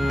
My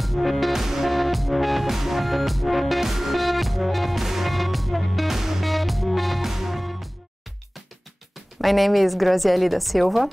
name is Graziele da Silva.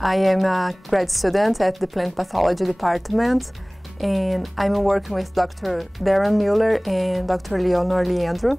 I am a grad student at the Plant Pathology Department and I'm working with Dr. Daren Mueller and Dr. Leonor Leandro.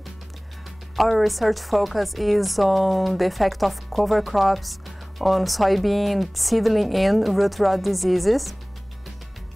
Our research focus is on the effect of cover crops on soybean, seedling and root rot diseases.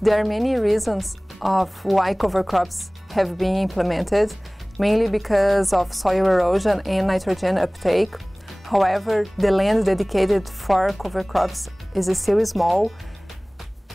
There are many reasons of why cover crops have been implemented, mainly because of soil erosion and nitrogen uptake. However, the land dedicated for cover crops is still small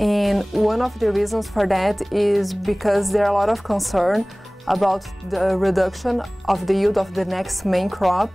and one of the reasons for that is because there are a lot of concern about the reduction of the yield of the next main crop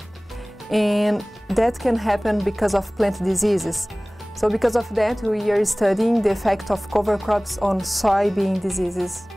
and that can happen because of plant diseases. So because of that we are studying the effect of cover crops on soybean diseases.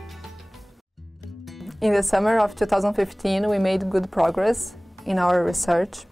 In the summer of 2015 we made good progress in our research.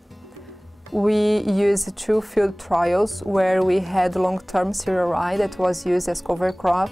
We used two field trials where we had long-term cereal rye that was used as cover crop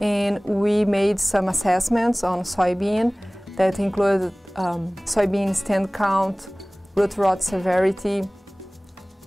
and we made some assessments on soybean that included um, soybean stand count, root rot severity.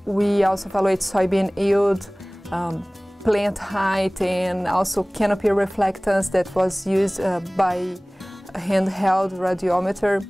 We also evaluate soybean yield, um, plant height and also canopy reflectance that was used uh, by a handheld radiometer.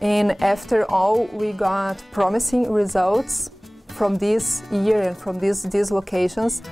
And after all, we got promising results from this year and from these, these locations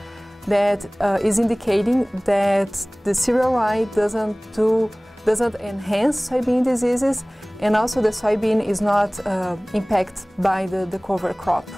that uh, is indicating that the cereal rye doesn't do doesn't enhance soybean diseases and also the soybean is not uh, impacted by the, the cover crop.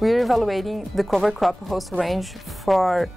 We are evaluating the cover crop host range for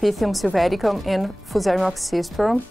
Pythium sylvaticum and Fusarium oxysporum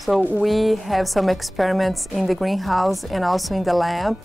so we have some experiments in the greenhouse and also in the lab.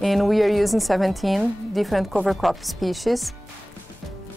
And we are using 17 different cover crop species.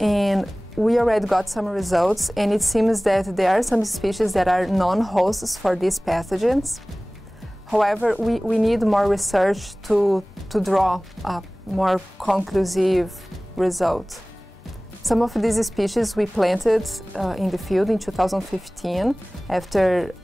And we already got some results and it seems that there are some species that are non-hosts for these pathogens. However, we, we need more research to, to draw a more conclusive result. Some of these species we planted uh, in the field in 2015 after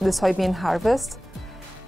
the soybean harvest.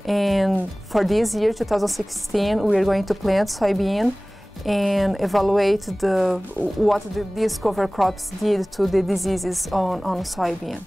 And for this year, 2016, we are going to plant soybean and evaluate the, what the, these cover crops did to the diseases on, on soybean.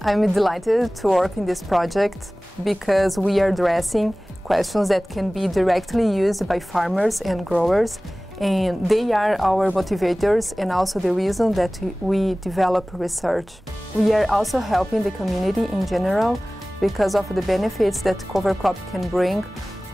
I'm delighted to work in this project because we are addressing questions that can be directly used by farmers and growers and they are our motivators and also the reason that we develop research. We are also helping the community in general because of the benefits that cover crop can bring,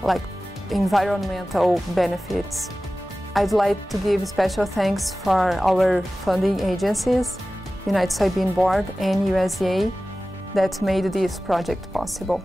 like environmental benefits. I'd like to give special thanks for our funding agencies, United Soybean Board and USDA, that made this project possible.